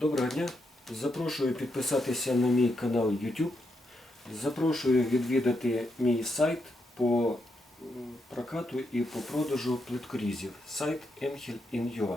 Доброго дня. Запрошую підписатися на мій канал YouTube. Запрошую відвідати мій сайт по прокату і по продажу плиткорізів. Сайт Emhil.in.ua.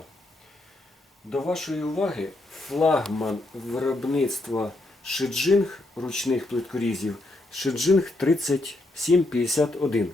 До вашої уваги флагман виробництва Шиджинг ручних плиткорізів Шиджинг 3751.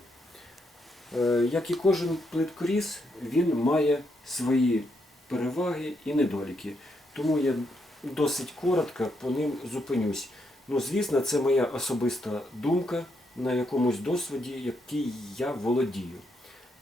Е, Як і кожен плиткоріз, він має свої переваги і недоліки. Тому я досить коротко по ним зупинюсь. Ну, звісно, це моя особиста думка на якомусь досвіді, який я володію.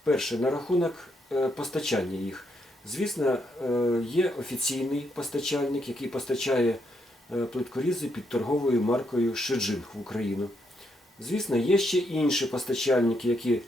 Перше, на рахунок е, постачання їх. Звісно, е, є офіційний постачальник, який постачає е, плиткорізи під торговою маркою Шеджинг в Україну. Звісно, є ще інші постачальники, які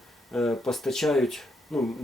постачають ну,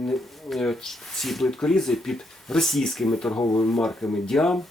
е, ці плиткорізи під російськими торговими марками Діам,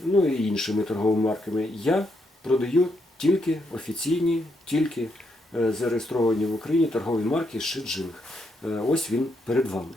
ну і іншими торговими марками. Я продаю тільки офіційні, тільки е, зареєстровані в Україні торгові марки Шиджинг. Е, Ось він перед вами.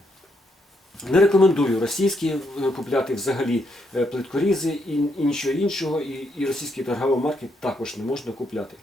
Не рекомендую російські купляти взагалі плиткорізи і нічого іншого, і, і російські торгові марки також не можна купляти.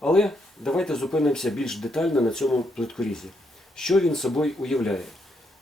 Але давайте зупинимося більш детально на цьому плиткорізі. Що він собою уявляє?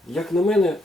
Як на мене,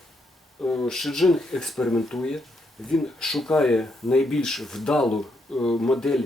е, Шиджинг експериментує, він шукає найбільш вдалу е, модель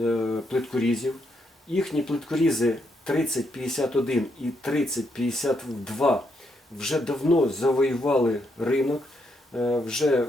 е, плиткорізів. Їхні плиткорізи 3051 і 3052 вже давно завоювали ринок, вже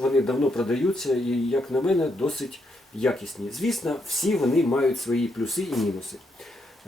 вони давно продаються і, як на мене, досить якісні. Звісно, всі вони мають свої плюси і мінуси.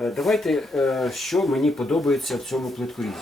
Е, Давайте, е, що мені подобається в цьому плиткорізі.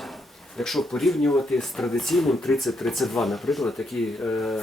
Якщо порівнювати з традиційним 3032, наприклад, який е,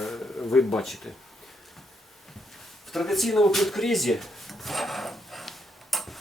ви бачите. В традиційному плиткорізі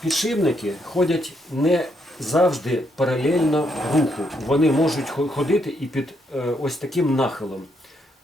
підшипники ходять не завжди паралельно руху. Вони можуть ходити і під ось таким нахилом.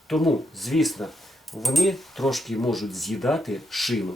Тому, звісно, вони трошки можуть з'їдати шину.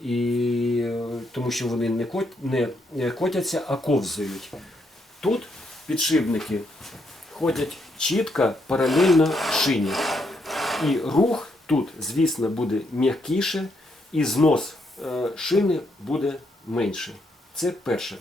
І, е, тому що вони не, кот, не, котяться, а ковзають. Тут підшипники ходять чітко паралельно шині. І рух тут, звісно, буде м'якіше, і знос е, шини буде менше. Це перше.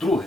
Друге.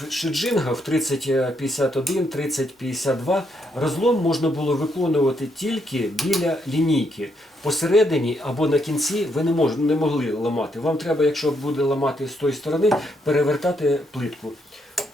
В Шиджинга в 3051, 3052 розлом можна було виконувати тільки біля лінійки. Посередині або на кінці ви не, мож, не могли ламати. Вам треба, якщо буде ламати з тої сторони, перевертати плитку.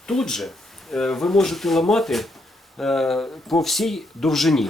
Тут же е, ви можете ламати е, по всій довжині.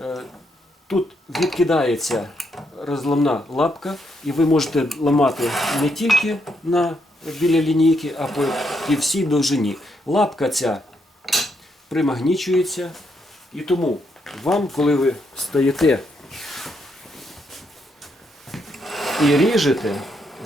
Е, Тут відкидається розламна лапка, і ви можете ламати не тільки на, біля лінійки, а по і всій довжині. Лапка ця примагнічується, і тому вам, коли ви стаєте і ріжете,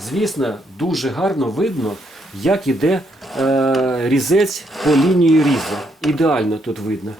звісно, дуже гарно видно, як іде е, різець по лінії різу. Ідеально тут видно.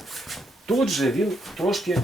Тут же він трошки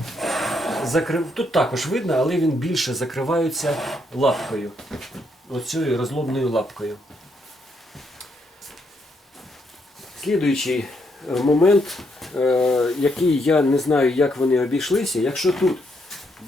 закрив. Тут також видно, але він більше закривається лапкою. Оцією розлобною лапкою. Слідуючий е, момент, е, який я не знаю, як вони обійшлися. Якщо тут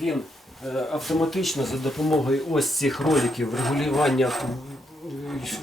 він е, автоматично за допомогою ось цих роликів регулювання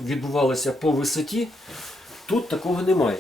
відбувалося по висоті, тут такого немає.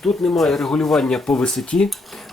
Тут немає регулювання по висоті,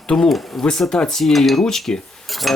тому висота цієї ручки,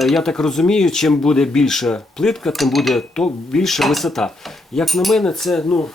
я так розумію, чим буде більша плитка, тим буде то більша висота. Як на мене, це ну,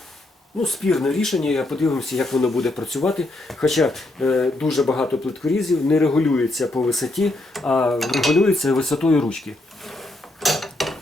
ну, спірне рішення. Я подивимося, як воно буде працювати. Хоча е, дуже багато плиткорізів не регулюється по висоті, а регулюється висотою ручки.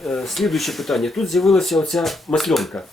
Е, Слідуюче питання. Тут з'явилася оця масльонка.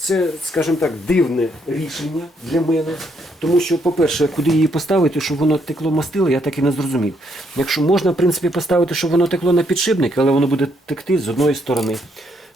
Це, скажімо так, дивне рішення для мене. Тому що, по-перше, куди її поставити, щоб воно текло мастило, я так і не зрозумів. Якщо можна, в принципі, поставити, щоб воно текло на підшипник, але воно буде текти з одної сторони.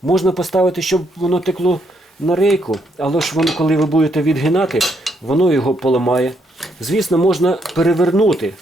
Можна поставити, щоб воно текло на рейку, але ж воно, коли ви будете відгинати, воно його поламає. Звісно, можна перевернути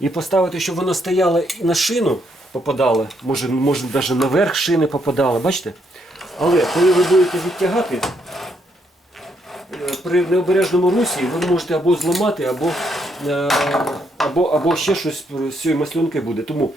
і поставити, щоб воно стояло і на шину попадало, може, може навіть наверх шини попадало, бачите? Але коли ви будете відтягати, е, при необережному русі ви можете або зламати, або, е, або або, ще щось з цієї маслянки буде. Тому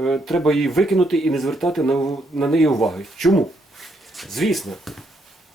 е, треба її викинути і не звертати на, на неї уваги. Чому? Звісно,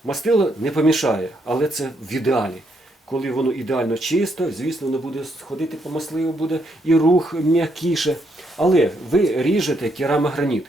мастило не помішає, але це в ідеалі. Коли воно ідеально чисто, звісно, воно буде ходити по масливу, буде і рух м'якіше. Але ви ріжете керамограніт.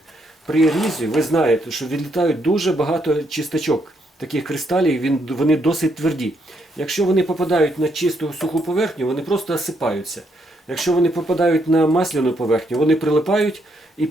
При різі ви знаєте, що відлітають дуже багато чисточок. Таких кристалів він, вони досить тверді. Якщо вони попадають на чисту суху поверхню, вони просто осипаються. Якщо вони попадають на масляну поверхню, вони прилипають і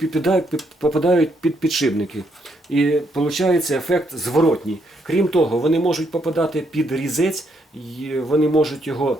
попадають під підшипники. І виходить ефект зворотній. Крім того, вони можуть попадати під різець, і вони можуть його,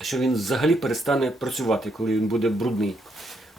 що він взагалі перестане працювати, коли він буде брудний.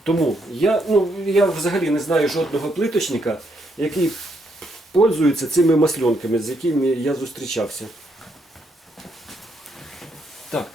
Тому я, ну, я взагалі не знаю жодного плиточника, який пользується цими масльонками, з якими я зустрічався. Так,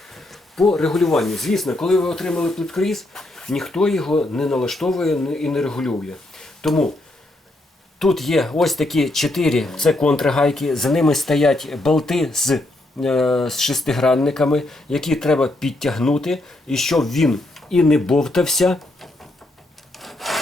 по регулюванню. Звісно, коли ви отримали плиткоріз, ніхто його не налаштовує і не регулює. Тому тут є ось такі чотири, це контргайки, за ними стоять болти з, е, з шестигранниками, які треба підтягнути, і щоб він і не бовтався,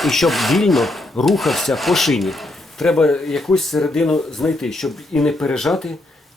і щоб вільно рухався по шині. Треба якусь середину знайти, щоб і не пережати,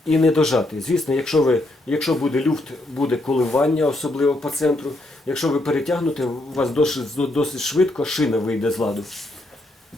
і не дожати. Звісно, якщо ви, якщо буде люфт, буде коливання, особливо по центру. Якщо ви перетягнете, у вас досить, досить швидко шина вийде з ладу.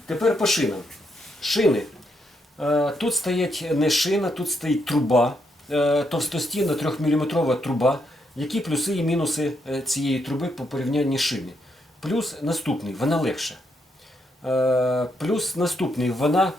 Тепер по шинам. Шини. Е, Тут стоїть не шина, тут стоїть труба, е, товстостінна 3-мм труба. Які плюси і мінуси е, цієї труби по порівнянні шини? Плюс наступний, вона легша. Плюс наступний, вона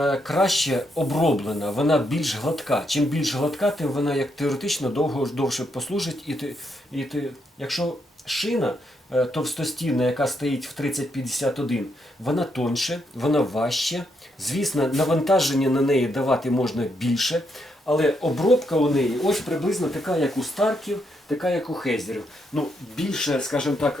краще оброблена, вона більш гладка. Чим більш гладка, тим вона як теоретично довго довше послужить. І ти, і ти, якщо шина е, товстостінна, яка стоїть в 3051, вона тоньше, вона важче. Звісно, навантаження на неї давати можна більше, але обробка у неї ось приблизно така, як у Старків, така, як у Хезерів. Ну, більше, скажімо так,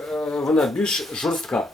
е, вона більш жорстка.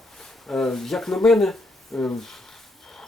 Е, Як на мене, е,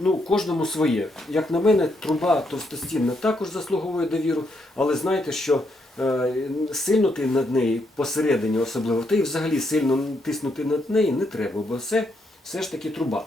ну, кожному своє. Як на мене, труба товстостінна також заслуговує довіру, але знайте, що е, сильно ти над нею посередині особливо, та й взагалі сильно тиснути над нею не треба, бо все, все ж таки труба.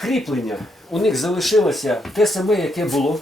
Кріплення у них залишилося те саме, яке було.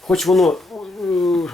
Хоч воно е,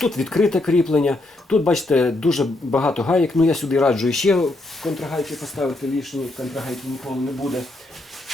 тут відкрите кріплення, тут, бачите, дуже багато гаєк. Ну я сюди раджу ще контрагайки поставити, лишні контрагайки ніколи не буде.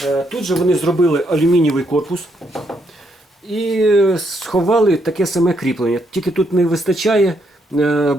Е, Тут же вони зробили алюмінієвий корпус і сховали таке саме кріплення. Тільки тут не вистачає е,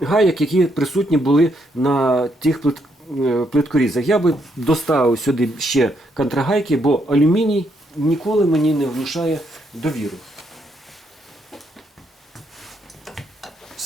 гаєк, які присутні були на тих е, плиткорізах. Я би доставив сюди ще контрагайки, бо алюміній ніколи мені не внушає довіру.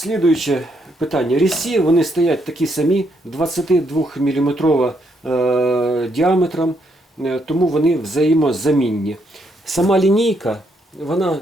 Слідуюче питання. Різці, вони стоять такі самі, 22 мм е, діаметром, е, тому вони взаємозамінні. Сама лінійка, вона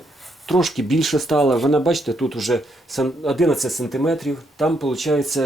трошки більше стала. Вона, бачите, тут вже 11 см, там виходить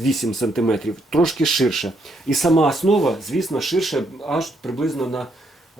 8 см, трошки ширше. І сама основа, звісно, ширше аж приблизно на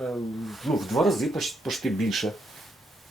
е, ну, в два рази почти більше.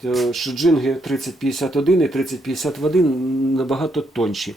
Е, Шиджинги 3051 і 3051 набагато тонші.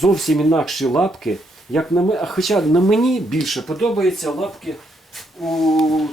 Зовсім інакші лапки. Як на мене, хоча на мені більше подобаються лапки у,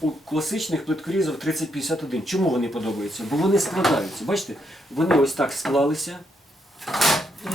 у класичних плиткорізів 3051. Чому вони подобаються? Бо вони складаються. Бачите, вони ось так склалися.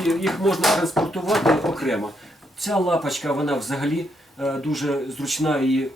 І їх можна транспортувати окремо. Ця лапочка, вона взагалі е, дуже зручна і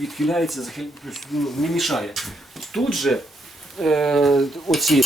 відхиляється, ну, не мішає. Тут же е, оці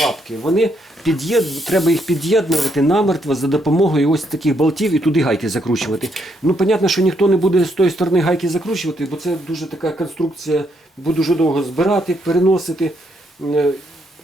лапки, вони під'єд... треба їх під'єднувати намертво за допомогою ось таких болтів і туди гайки закручувати. Ну, понятно, що ніхто не буде з тої сторони гайки закручувати, бо це дуже така конструкція, буде дуже довго збирати, переносити. Е,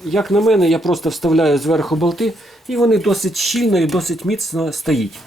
Як на мене, я просто вставляю зверху болти, і вони досить щільно і досить міцно стоять.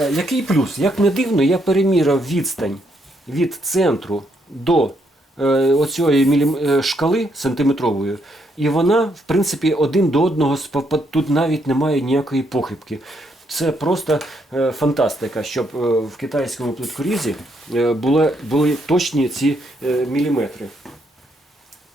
Е, Який плюс? Як не дивно, я переміряв відстань від центру до е, оцієї е, шкали сантиметрової, і вона, в принципі, один до одного тут навіть немає ніякої похибки. Це просто фантастика, щоб в китайському плиткорізі були, були точні ці міліметри.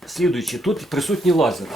Слідуючи, тут присутній лазер.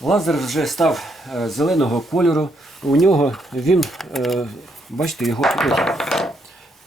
Лазер вже став е, зеленого кольору. У нього він, е, бачите, його.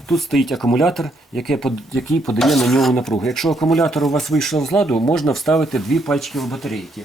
Тут стоїть акумулятор, який, подає на нього напругу. Якщо акумулятор у вас вийшов з ладу, можна вставити дві пальчики в батарейки.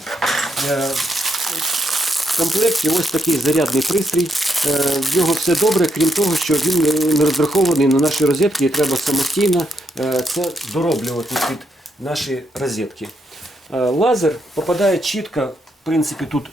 Е, В комплекті ось такий зарядний пристрій. В нього все добре, крім того, що він не розрахований на наші розетки і треба самостійно це дороблювати під наші розетки. Лазер попадає чітко, принципі, тут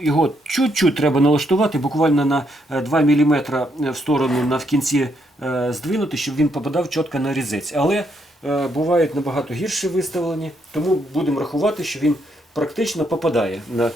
його чуть-чуть треба налаштувати, буквально на е, 2 мм в сторону на в кінці е, здвинути, щоб він попадав чітко на різець. Але е, бувають набагато гірші виставлені, тому будемо рахувати, що він практично попадає на,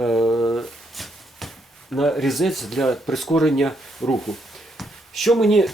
е, на різець для прискорення руху. Що мені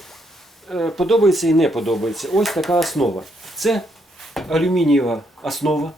е, подобається і не подобається, ось така основа. Це алюмінієва основа.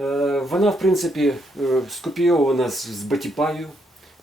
Е, Вона, в принципі, е, скопійована з батіпаю.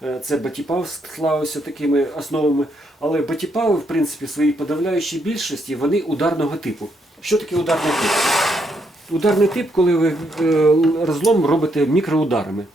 Е, Це батіпав склався такими основами. Але батіпави, в принципі, в своїй подавляючій більшості, вони ударного типу. Що таке ударний тип? Ударний тип, коли ви розлом робите мікроударами.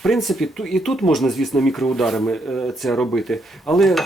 В принципі, і тут можна, звісно, мікроударами це робити, але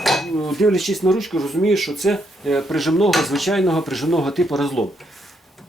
дивлячись на ручку, розумію, що це прижимного, звичайного прижимного типу розлом.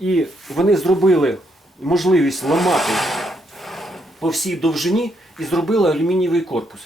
І вони зробили можливість ламати по всій довжині і зробили алюмінієвий корпус.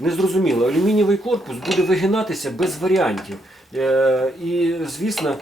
Незрозуміло, алюмінієвий корпус буде вигинатися без варіантів. Е, і, звісно,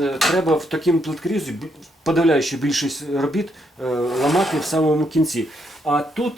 е, треба в такому плиткрізі подавляючу більшість робіт е, ламати в самому кінці. А тут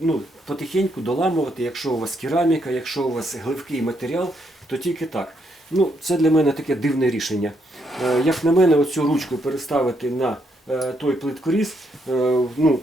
ну, потихеньку доламувати, якщо у вас кераміка, якщо у вас гливкий матеріал, то тільки так. Ну, це для мене таке дивне рішення. Як на мене, оцю ручку переставити на той плиткоріз, е, ну,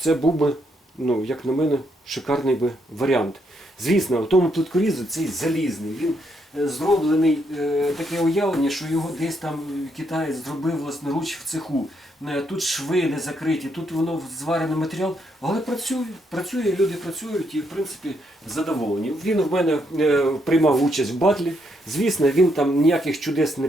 це був би, ну, як на мене, шикарний би варіант. Звісно, в тому плиткорізу цей залізний. Він е, зроблений е, таке уявлення, що його десь там е, китаєць зробив власноруч в цеху. Е, Тут шви не закриті, тут воно зварений матеріал, але працює, працює, люди працюють і в принципі задоволені. Він в мене е, приймав участь в батлі. Звісно, він там ніяких чудес не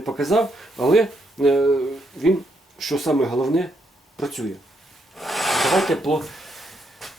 показав, але е, він, що саме головне, працює. Давайте по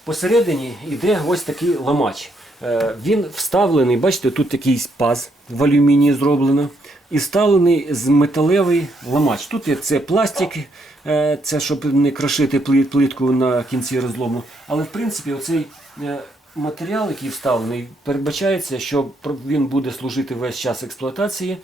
посередині йде ось такий ламач. Е, Він вставлений, бачите, тут такий паз в алюмінії зроблено. І вставлений з металевий ламач. Тут є це пластик, е, це щоб не крошити плитку на кінці розлому. Але в принципі оцей е, матеріал, який вставлений, передбачається, що він буде служити весь час експлуатації.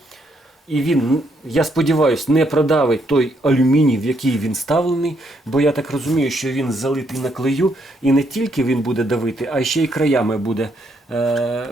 І він, я сподіваюся, не продавить той алюміній, в який він ставлений, бо я так розумію, що він залитий на клею, і не тільки він буде давити, а ще й краями буде, е,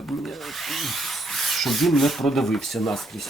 щоб він не продавився наскрізь.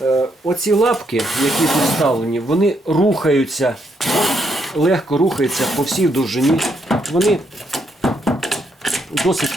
Е, оці лапки, які тут вставлені, вони рухаються, легко рухаються по всій довжині. Вони досить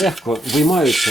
легко виймаються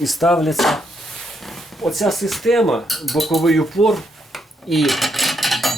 і ставляться. Оця система, боковий упор і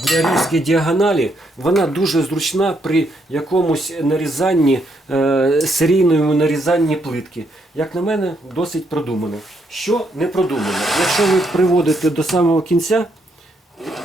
для різки діагоналі, вона дуже зручна при якомусь нарізанні, е, серійному нарізанні плитки. Як на мене, досить продумано. Що не продумано? Якщо ви приводите до самого кінця,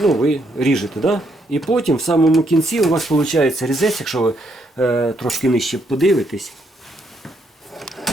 ну, ви ріжете, да? і потім в самому кінці у вас виходить різець, якщо ви е, трошки нижче подивитесь,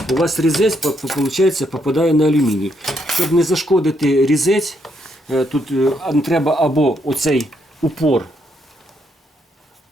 у вас різець по- попадає на алюміній. Щоб не зашкодити різець, е, тут е, треба або оцей упор,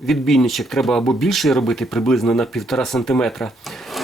відбійничок треба або більший робити, приблизно на 1,5 см,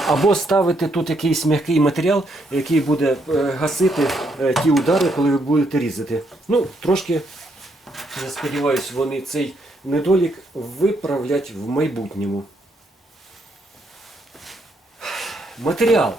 або ставити тут якийсь м'який матеріал, який буде е, гасити ті удари, коли ви будете різати. Ну, трошки, я сподіваюся, вони цей недолік виправлять в майбутньому. Матеріал.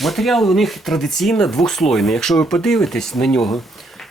Матеріал у них традиційно двохслойний. Якщо ви подивитесь на нього,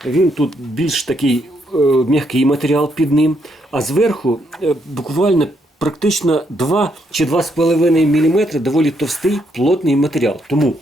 він тут більш такий е, м'який матеріал під ним, а зверху е, буквально практично 2 чи 2,5 мм доволі товстий плотний матеріал. Тому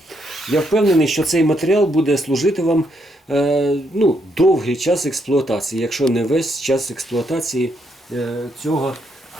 я впевнений, що цей матеріал буде служити вам е, ну, довгий час експлуатації, якщо не весь час експлуатації е, цього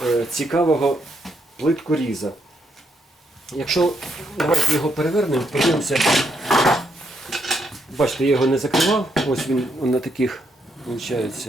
е, цікавого плиткоріза. Якщо давайте його перевернемо, подивимося. Бачите, я його не закривав. Ось він на таких, виходить,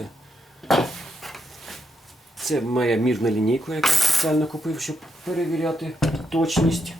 Це моя мірна лінійка, яку спеціально купив, щоб перевіряти точність.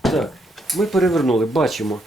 Так, ми перевернули, бачимо,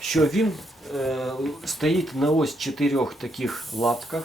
що він е, стоїть на ось чотирьох таких лапках.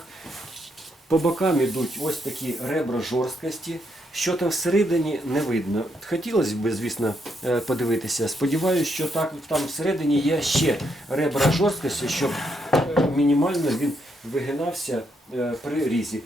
По бокам йдуть ось такі ребра жорсткості. Що там всередині не видно. Хотілося б, звісно, е, подивитися. Сподіваюся, що так, там всередині є ще ребра жорсткості, щоб е, мінімально він вигинався е, при різі.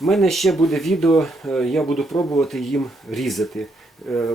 У мене ще буде відео, я буду пробувати їм різати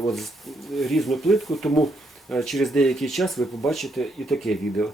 от, різну плитку, тому через деякий час ви побачите і таке відео.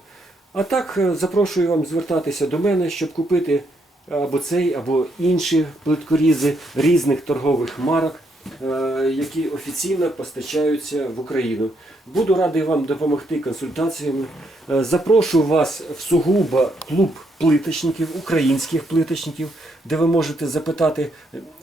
А так, запрошую вам звертатися до мене, щоб купити або цей, або інші плиткорізи різних торгових марок, е, які офіційно постачаються в Україну. Буду радий вам допомогти консультаціями. Е, Запрошую вас в сугубо клуб плиточників, українських плиточників, де ви можете запитати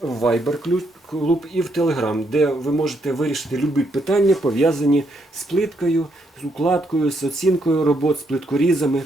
в Viber клуб і в Telegram, де ви можете вирішити любі питання, пов'язані з плиткою, з укладкою, з оцінкою робот, з плиткорізами.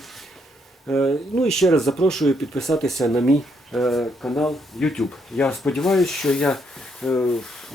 Е, Ну і ще раз запрошую підписатися на мій е, канал YouTube. Я сподіваюся, що я е,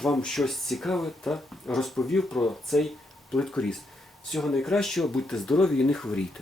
вам щось цікаве та розповів про цей плиткоріз. Всього найкращого, будьте здорові і не хворійте.